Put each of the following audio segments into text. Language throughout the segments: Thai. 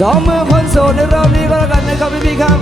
สองมือคนโสดในรอบนี้ก็แล้วกันนะครับพี่พี่ครับ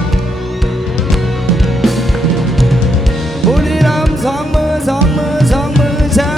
บุรีรัมย์สองมือสองมือสองมือช้า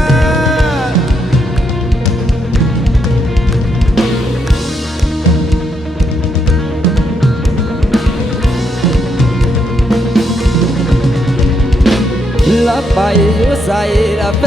ลับไปอยู่ใส่ละแฟ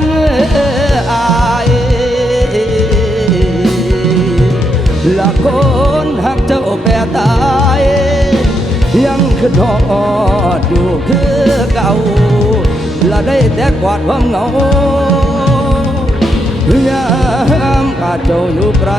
น ตายยังคือทอดอยู่คือเก่าและได้แต่กวาดความเหงายามขาดเจ้าอยู่ไกล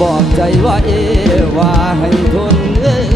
บอกใจไว้ว่าให้ทนเอ้ย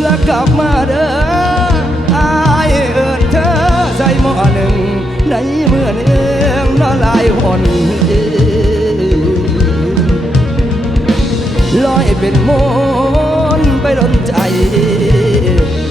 และกลับมาเด้ออายเอินเธอใส่หม้อหนึ่งในเมื่อเนืองนอลายหน เป็นมนไปดนใจ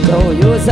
เจ้าอยู่ใส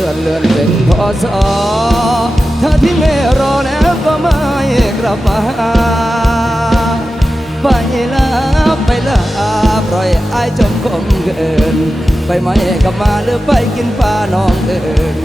คนเดือนเลื่อนเป็นพอสอถ้าที่ไม่รอแล้วก็ไม่กลับมาไปแล้วไปแล้วปล่อยอายจมคมเกิน ไปไหมกลับมาหรือไปกินปลาน้องเอิน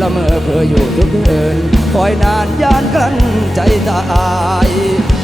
ละเมอเพื่ออยู่ทุกเอินคอยนานยานกลั้นใจตาย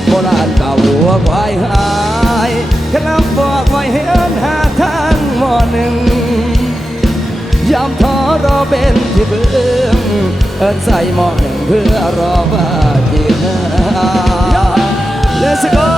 โบราณเก่าหัวควายหายขลับบอกไว้ให้ เป็นที่เบื้องเอินใส่หมอหนึ่งเพื่อรอว่าที่หา Let's go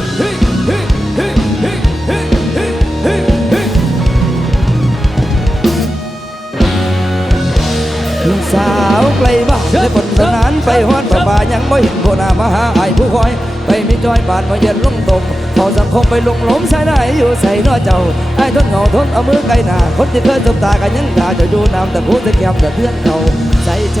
าวไกลบ้านได้ผลสนานไปฮอดประบายังไม่เห็นโคนามาหาไอ้ผู้คอย ไปมีจอยบานมาเย็นลงตมเขาสังคมไปลงหล้มใส่ไหนอยู่ใส่นอเจ้าไอ้ทนเหงาทนเอามือไกลหน้าคนที่เคยสบตากันยังด่าเจะอยู่น้ำแต่พูดแต่แก้มแต่เพื่อนเขาใส่ใจ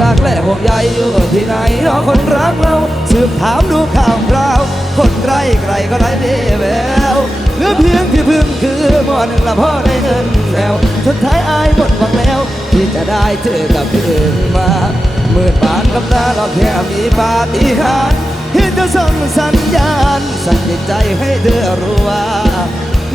รักและห่วงใยอยู่ที่ไหนรอคนรักเราสืบถามดูข่าวคราว คนไกลไกลก็ได้เดแววเหลือเพียงที่พึ่งคือหมอหนึ่งละพ่อได้เงินแล้วสุดท้ายอายหมดหวังแล้ว ที่จะได้เจอกับพี่อื่นมาเมื่อปานกับตาเราแค่มีปาฏิหาริย์ที่จะส่งสัญญาณ สั่นใจให้เธอรู้ว่า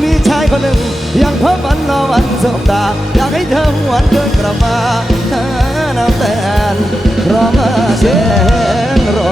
มีชายคนหนึ่งยังเพ้อฝันรอวันสบตา อยากให้เธอหวนเดินกลับมา น้ำแตนร้อมาเสียงรอ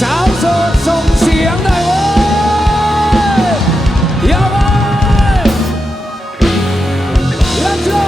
สาวโสดส่งเสียงหน่อยเว้ยอย่าไป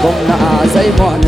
คงหน้าใส่หมอน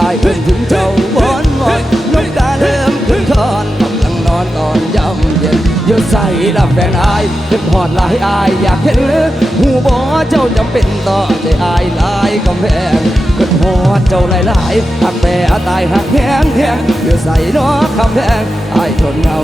อายเพิ่งถึงเจ้าวอนวอนน้ำตาเริ่มขึ้นคอนกำลังนอนตอนยำเย็น อยืดใส่ดับแฟนอายขึ้นพอดหลายอายอยากเห็นเลยหูบอเจ้าจำเป็นต่อใจอายลายกำแพงขึ้นหอดเจ้าหลายหลายหักแปรตายหักแหงแหงอยืดใส่นอกคำแพงอายทนเอา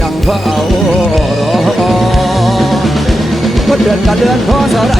ยังเฝ้ารอ ว่เดือนกับเดือนพอสอไร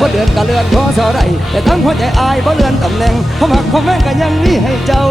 ว่าเดือนกับเดือนพอสอไรแต่ทั้งหัวใจอายเพราะเดือนตำแหน่งความหักความแม่งกันยังมีให้เจ้า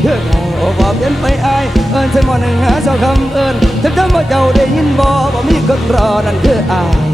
เพื่อเขาบอกเดินไปอายเอิญใส่หมอหนึ่งหาเจ้าคำเอิญถ้าจำว่าเจ้าได้ยินบ่ว่ามีคนรอนั่นคืออาย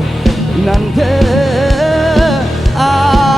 นั่นคืออา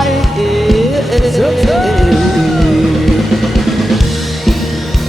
ย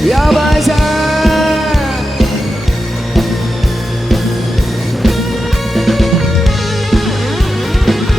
อย่าไปช้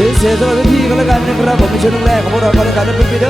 าเป็นเสียสละที่ก็แล้วกันนะครับผมเป็นช่วงแรกของพวกเราก็แล้วกันนะเป็นปีเด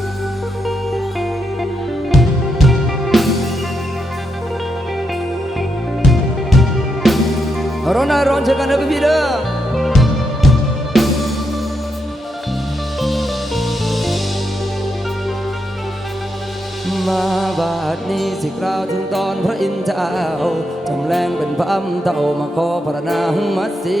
ำเต่ามาขอพระนางมัตสี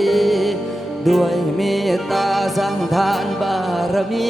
ด้วยเมตตาสร้างทานบารมี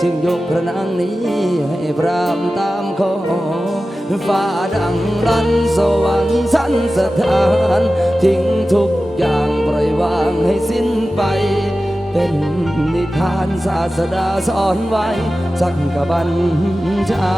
จึงยกพระนางนี้ให้พรามตามขอฟ้าดังรันสวรรค์สันสถาน ทิ้งทุกอย่างปล่อยวางให้สิ้นไป เป็นนิทานศาสดาสอนไว้ สักกบัญชา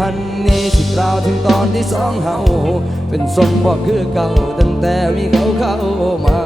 ดูเอาหันนี่สิกล่าวถึงตอนที่สองเฮาเป็นทรงบอกคือเก่าตั้งแต่มีเขาเข้ามา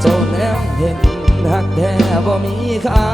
เจ้าแนมเห็นหักแท้บ่มีค่า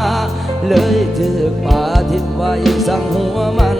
เลยถือป่าทิศไว้สั่งหัวมัน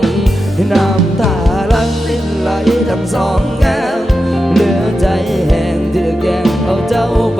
น้ำตาลังลิ้นไหลทั้งสองแก้มเหลือใจแห้งถือแกงเอาเจ้าไป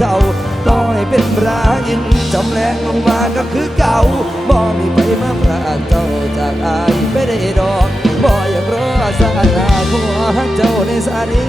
เก่าต่อให้เป็นพระอินจำแรงลงมาก็คือเก่าบ่มีไปมาพระเจ้าจากอายไม่ได้ดอกบ่อยากรอสานาหัวเจ้าในสานี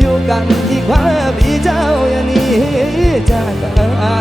อยู่กันอีกพระพี่เจ้าอย่าหนี้จากกั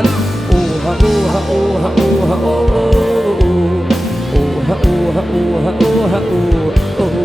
นอู้ฮะอู้ฮะอู้ฮะอู้ฮะอู้อู้ฮะอู้ฮะอู้ฮะอู้ฮะอู้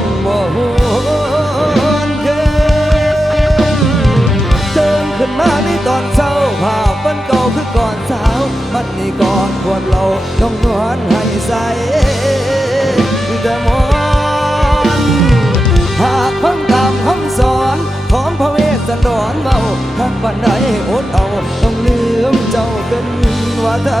เธอ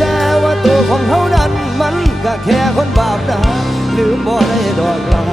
แต่ว่าตัวของเขานั้นมันก็แค่คนบาปนะลืมบ่ได้ดอกลา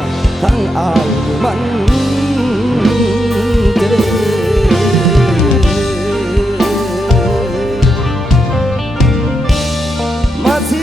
ทั้งอายมันเจ็บมาเสี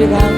ดีครับ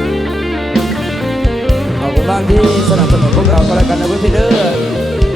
ขอบคุณมากที่สนับสนุนพวกเรากันแล้วกันนะเพื่อนพี่เด้อ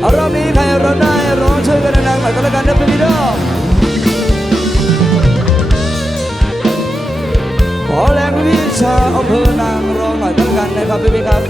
เอารอบนี้ใครเราได้ร้องช่วยกันดังๆหน่อยกันแล้วกันนะเพื่อนพี่เด้อขอแรงวิชาอำเภอนางรองหน่อยทั้งกันนะครับเพื่อนพี่ครับ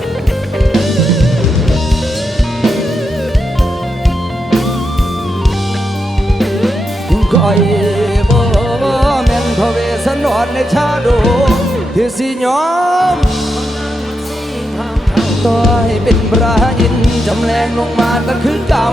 คอย สสันดในชาดกที่สิยอมต่อให้เป็นพระอินจำแรงลงมาก็คือเก่า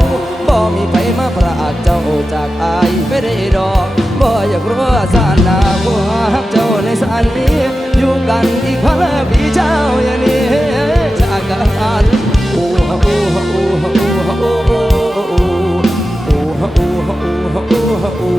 บ่มีไผมาพระเจ้าจากอายไม่ได้ดอกบ่อยากรู้สานาหัวฮักเจ้าในสานนี้ อยู่กันอีกพระพี่เจ้าอย่างนี้จากกันโอ้ฮะโอ้ฮะโอ้ฮะโอ้ฮะโอ้โอ้โอ้ฮะโอ้ฮะโอ้ฮะโอ้ฮะโอ้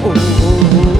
โอ้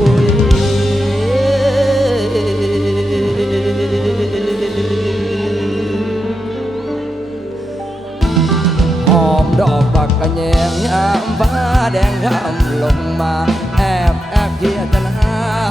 ลงมา แอบแอบเกียดนา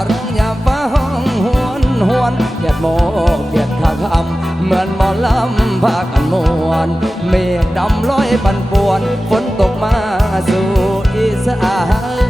ร้องอย่าฟ้าห้องหวนหวนเกียดโมเกียดข้าคำเหมือนหมอลำพากันมวนเมฆดำลอยปั่นป่วนฝนตกมาสู่อีสาน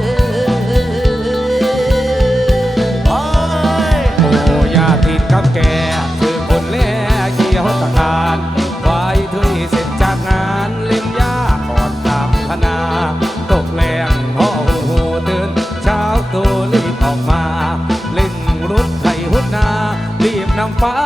นางฟ้า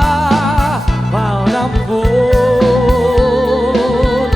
เฝ้านำบุญ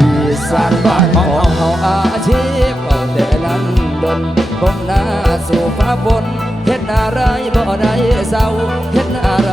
อีสานบ้านของเฮาอาชีพเอาแต่ลันดนบงหน้าสู่ฟ้าบนเฮ็ดอะไรบ่ได้เศร้าเฮ็ดอะไร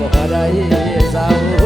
บ่ได้เศร้า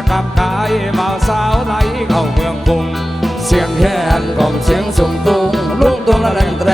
ะกลับกายมาสาวไหลเข้าเมืองกรุงเสียงแคนกองเสียงสุ่มตุงลุงตุงและแรงแตร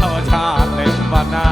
เอาชาติเล่นบานา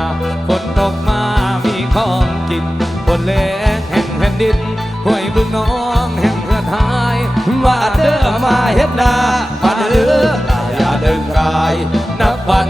ฝนตกมามีของกินบนแลงแห่งแผ่นดินห้วยบึงน้องแห่งเรือไทยว่าเด้อมาเฮ็ดนาว่าเด้ออย่าเดินกาย นับวัน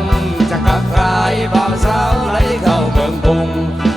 จะกับกลายบ่าวสาวไหลเข้าเมืองกรุง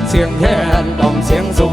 เสียงแคนต้องเสียงสูง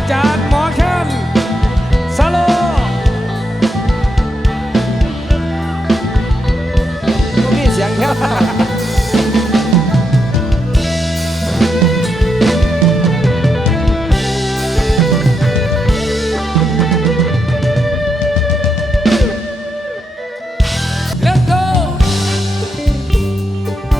อาจารย์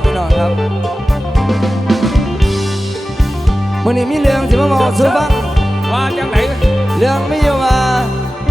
ับพี่น้องครับวันนี้มีเรื่องจะมาบอกสู้บ้างว่าจังไหนเรื่องไม่อยู่มา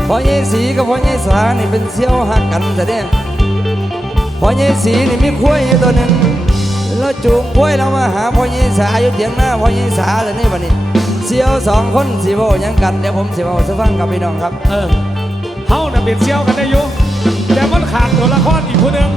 พ่อเยสีกับพ่อเยสานี่เป็นเซี่ยวหักกันแต่เนี่ยพ่อเยสีนี่มีคุ้ยอยู่ตัวหนึ่งแล้วจูงคุ้ยเรามาหาพ่อเยสาอายุเทียงหน้าพ่อเยสาแต่นี่วันนี้เซี่ยวสองคนสีโบยังกันเดี๋ยวผมสีโบสู้บ้างกับพี่น้องครับ เออเฮาเนี่ยเป็นเซี่ยวกันได้อยู่แต่มันขาดตัวละครอีกคนหนึ่ง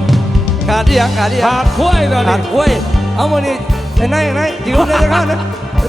ขาดอีหยังขาดอีหยัขาดคุ้ยตอนนี้ขาดคุ้ยเอามานี่ไหนไหนายยืมได้จะข้าวนะ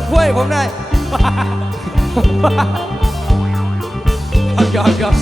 คุ้ยผมได้ยอมยอม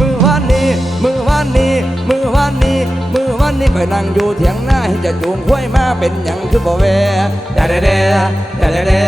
มือวันนี้ มือวันนี้ มือวันนี้ มือวันนี้คอยนั่งอยู่เถียงหน้าให้เจะจูงกล้วยมาเป็นหยังคือบ่แวดาเดะเดะดาเดะเดะ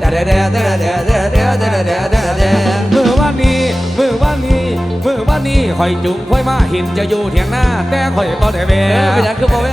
ดาเดะเดะดาเดะเดะดาเดะเดะดาเดะเดะดาเดะเดะ วันนี้มือวันนี้มือวันนี้คอยจุงค่อยมาเห็นจะอยู่เถียงหน้า แต่คอยบ่ได้แวเออเป็นหยังคือบ่แว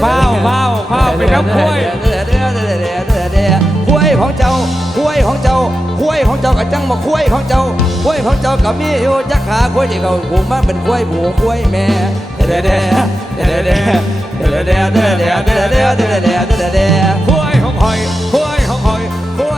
เฝ้าเฝ้าเฝ้าเป็นน้ำคุ้ยคุ้ยของเจ้าคุ้ยของเจ้าคุ้ยของเจ้ากับจังมาคุ้ยของเจ้าคุ้ยของเจ้ากับมีอยู่จักขาคุ้ยที่เขาผูกมาเป็นคุ้ยผูกคุ้ยแม่เด้เด้เด้เด้เด้เด้เด้เด้เด้เด้เด้เด้เด้เด้เด้คุ้ยของคอยคุ้ยของคอยคุ้ยของคอย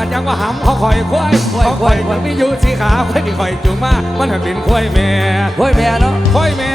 กันยังว่าหำของคอยคุ้ยของคอยมันมีอยู่สีขาคุ้ยที่คอยจุงมามันเป็นคุ้ยแม่คุ้ยแม่เนาะคุ้ยแม่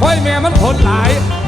คุ้ยแม่มันผลหลายคุ้ย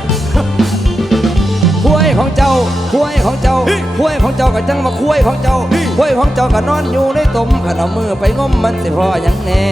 ของเจ้าคุ้ยของเจ้าคุ้ยของเจ้ากับจังมาคุ้ยของเจ้าคุ้ยของเจ้าก็นอนอยู่ในตุ่มขันเอามือไปงมมันสิพอหยังแน่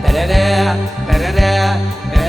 เด้เด้เด้เด้เด้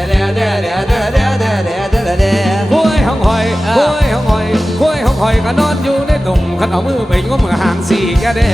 เด้เด้เด้เด้เด้เด้เด้เด้เด้เด้เด้คุ้ยของคอยคุ้ยของคอยคุ้ยของคอยก็นอนอยู่ในตุ่มขันเอามือไปงมหางสี่แกเด้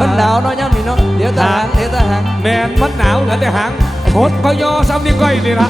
มันหนาวเนาะย่ำนี่เนาะเดี๋ยวตาหางเดี๋ยวตาหางแมนมันหนาวเหลือแต่หางหดก็ยอซ้ำนี่ก้อยนี่ละ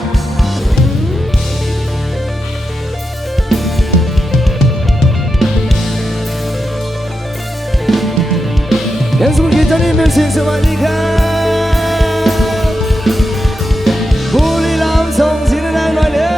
เดี๋ยวสุขีตอนนี้มิวสิกสวัสดีครับบุรีรัมย์ส่งเสียงดังๆหน่อยเด้อ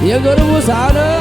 เดี๋ยวก็รู้ผู้สาวเด้อ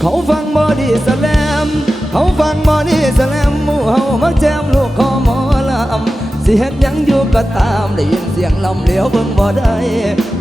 เขาฟังบอดี้สแลม เขาฟังบอดี้สแลมมู่เฮามาแจมลูกคอหมอลำสิเฮ็ดหยังอยู่ก็ตามได้ยินเสียงลำเหลียวเบิ่งบ่ได้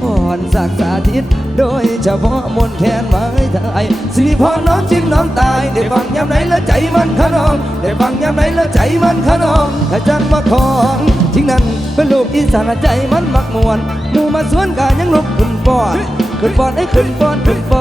อ่อนสักสาธิต โดยเฉพาะมนแคนไม้ไทยสิริพรน้องจิ้มน้องตาย ได้ฟังยามไหนแล้วใจมันขนองได้ฟังยามไหนแล้วใจมันขนองถ้าจังมาของทิ้งนั้นเป็นลูกอีสานใจมันมักมวนหมู่มาสวนกายังลุกขึ้นป้อนขึ้นป้อนให้ขึ้นป้อนขึ้นป้อน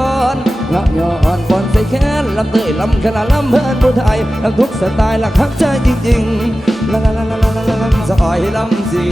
เงาะย้อนปอนใส่แขนลำเตยลำขนาดลำเพื่อนผู้ไทยลำทุกสไตล์หลักทักใจจริงๆลำลำลำลำลำลำลำซอยลำสี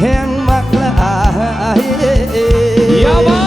แห้งมักละอายย่ามา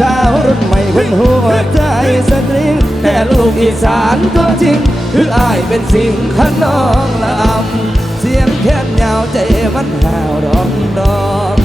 สาวรุ่นใหม่เพิ่นหัวใจสตริงแต่ลูกอีสานตัวจริงคืออายเป็นสิ่งขนองละอำเสียงแค้นยาวใจมันห่าวดองดอง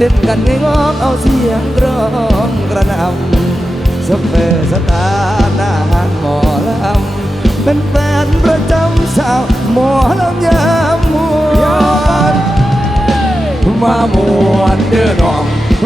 เต้นกันง่งอกเอาเสียงกร้องกระนำสเปอสตาร์หน้าหานหมอลำเป็นแฟนประจำสาวหมอลำยามมวนมามวนเด้อน้อง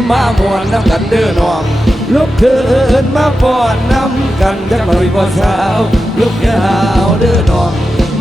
มามวนน้ำกันเด้อน้องลุกขึ้นมาป้อนน้ำกันจักหน่อยบ่สาวลุกยาวเด้อน้อง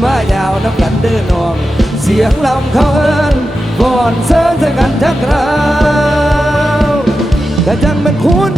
มายาวน้ำกันเด้อน้อง เสียงลำเขาเอินก่อนเส เป็นคุณ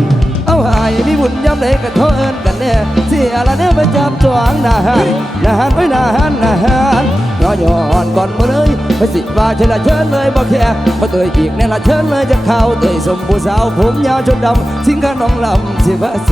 เอาหายมีบุญย้ำเลยก็โทษเอินกันแน่เสียละเนื้อประจำจวงนาหานนาหานไว้นาหานนาหานรอยอนก่อนมาเลยไปสิว่าเชิญละเชิญเลยบ่แค่มาเตยอีกแน่ละเชิญเลยจะเข้าเตยสมบูสาวผมยาวจนดำสิ่งข้าน้องลำสิบะเซ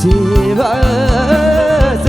สิบะเซ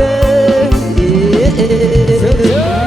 คน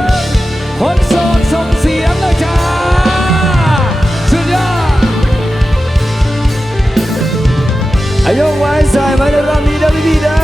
Ayo Waisai mana Rami dan Bida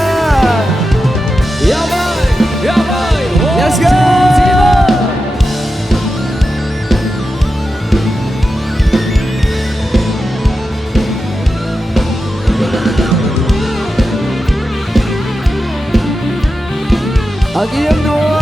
Ya boy Ya boy. Let's go. Em yang dua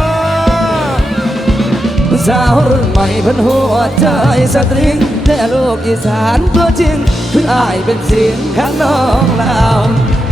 Giáo mày vẫn hô trời sát riêng Để lục di sản của chính อานตัวจริงคืออายเป็นเสียงข้างน้องลาว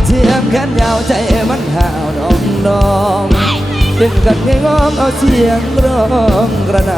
เสียงแขนยาวใจมันห่าวดองดองดึงกันง่ายงองเอาเสียงร้องกระน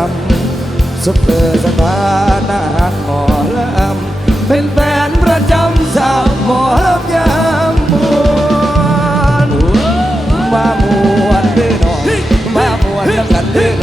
ำซุปเปอร์สตาหน้าหมอลำเป็นแฟนประจำสาวหมอลำยามมวนมามวนเด้อน้องมามวนน้ำกันเด้อน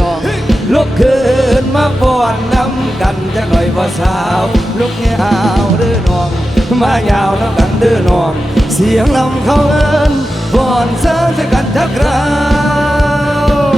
้องกัน มาป้อนน้ำกันจักหน่อยว่าสาวลุกยาวเด้อน้อง มายาวน้ำกันเด้อน้อง เสียงลำเขาเอินป้อนเสิร์ฟกันจักราว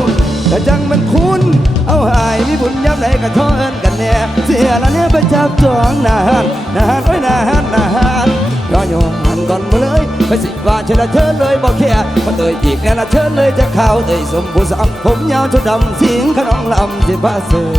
แต่จังมันคุ้น เอาหายมีมีบุญย้ำไหนก็ท้อเอินกันแน่ เสียละเนี่ยไปจับจองนานนานไว้นานนาน ย้อนโยหันก่อนมาเลยไม่สิว่าเชิญละเชิญเลยบอกแค่มาเตยอีกแน่ละเชิญเลยจะเข้าเตยสมบูรณ์สาวผมยาวชุดดำเสียงขนองลำสิบ้าเสือ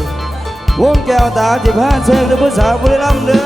วงแก้วตาสิบ้าเสือหรือผู้สาวบุรีรัมย์เด้อ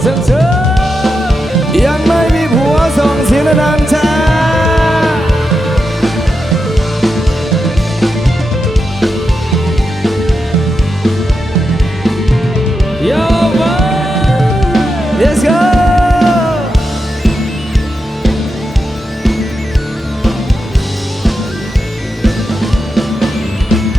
เชิงเชิงยังไม่มีผัวส่งเสียงดังช้า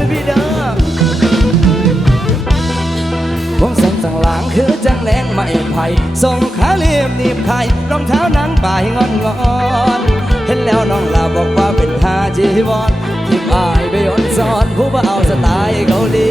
ลีก็นพี่เด้อผมสั่งสั่งหลังคือจังแหนงไม่ไผ่ส่งขาเรียบหนีบไข่รองเท้าหนังป่ายงอนงอนเห็นแล้วน้องลาบอกว่าเป็นฮาจีวอนที่อายไปย้อนสอนผู้บ่าวสไตล์เกาหลี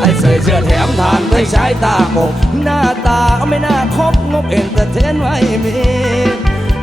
ไอ้ใส่เสื้อแถมทานด้วยสายตาโกหน้าตาไม่น่าคบงบเอ็นเตอร์เทนไว้มี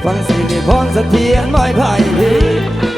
ฟังสิริพรเสถียรไม่ไพ่พี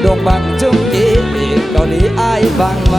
ดงบังจุงกี ปีกเกาหลีอายฟังไหม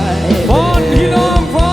ฟอนพี่น้องฟอ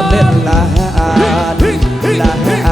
นเต้นนานน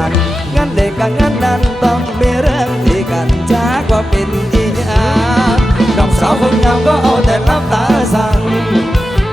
านงั้นเด็กกับงั้นนั้นต้องมีเรื่องที่กันจากว่าเป็นอีหยังน้องสาวคนงามก็เอาแต่รับตาสั่ง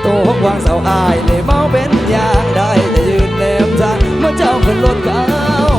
ตัววางเสาอายเลยเมาเป็นอย่างได้แต่ยืนแนมทางเมื่อเจ้าขึ้นรถเขา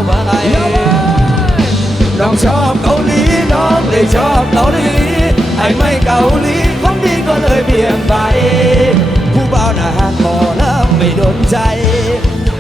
ไปน้องชอบเกาหลีน้องเลยชอบเกาหลี ไอ้ไม่เกาหลีคนดีก็เลยเปลี่ยนไป ผู้บ่าวหน้าหานหมอแล้วไม่โดนใจ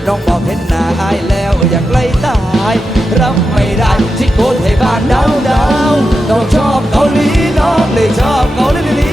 น้องบอกเห็นหน้าอายแล้วอยากไล่ตายรับไม่ได้ที่โคตรให้บ้านดาวดาวน้องชอบเกาหลีน้องเลยชอบเกาหลี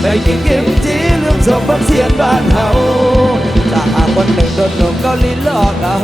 ไปกินกิมจีลืมสมบัติเสียนบ้านเฮาถ้าหากวันหนึ่งโดนหนุ่มเกาหลีหลอกเอา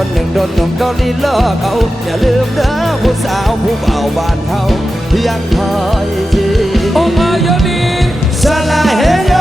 คนหนึ่งโดนหนุ่มเกาหลีเลิกเอาอย่าลืมเด้อผู้สาวผู้เบาบ้านเฮายังคอยทีโอมาโยนีสลายเฮโย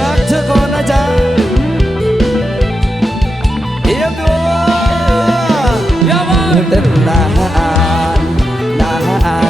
รักเธอก่อนนะจ๊ะเตรียมตัวยามาเต้นนานนา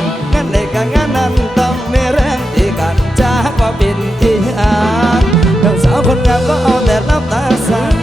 นงั้นในการงานนั้นต้องมีแรงที่กันจากว่าเป็นที่ งามก็เอาแต่น้ำตาสั่น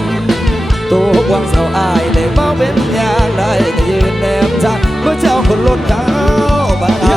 ตัวกวางสาวอายเลยเมาเป็นยางไรแต่ยืนแนมจักเมื่อเจ้าคนรถเขาบางไอ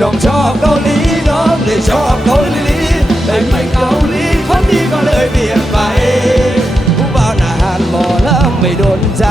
น้องชอบเกาหลีน้องเลยชอบเกาหลีแต่ไม่เกาหลีคนนี้ก็เลยเปลี่ยนไปผู้บ่าวหน้าหานหมอแล้วไม่โดนใจ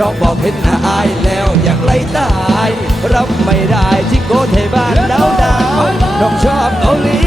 น้องบอกเห็นหน้าอายแล้วอยากไล่ตาย รับไม่ได้ที่โกเทบ้านดาวดาวน้องชอบเกาหลี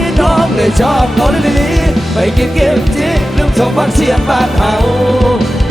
น้องเลยชอบเกาหลีไปกินเกมจีลืมชมฟังเสียงบ้านเฮา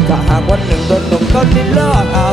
ถ้าหากวันหนึ่งโดนนุ่มเกาลีเลิกเอา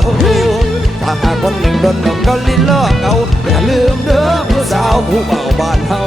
ถ้าหากวันหนึ่งโดนนุ่มเกาลีเลิกเอาอย่าลืมเด้อผู้สาวผู้เบาบ้านเฮา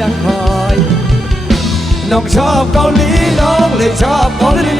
ยังคอยน้องชอบเกาหลีน้องเลยชอบเกาหลี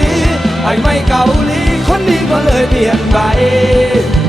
ไอ้ไม่เกาหลีคนนี้ก็เลยเปลี่ยนไป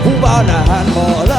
ผู้บ่าวหน้าหานหมอล้ว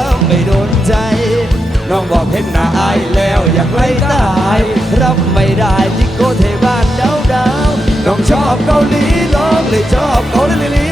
บอกเห็นหน้าอายแล้วอยากไล่ตาย รับไม่ได้ที่โกเทบ้านดาวดาวน้องชอบเกาหลีน้องเลยชอบเกาหลี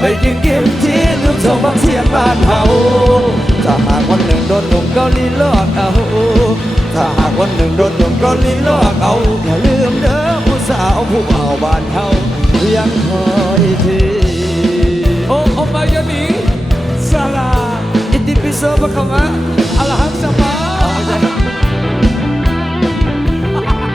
ไปกินกิมจีลืมส่งบาเสียงบ้านเฮาถ้าหากวันหนึ่งโดนหนุ่มเกาหลีลอกเอาถ้าหากวันหนึ่งโดนหนุ่มเกาหลีลอกเอาอย่าลืมเด้อผู้สาวผู้เบาบ้านเฮายังคอยทีโอโอมาโยนีสลา อิติปิโสปะคะมะอัลฮัมสมา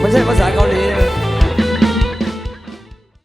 ไม่ใช่ภาษาเกาหลี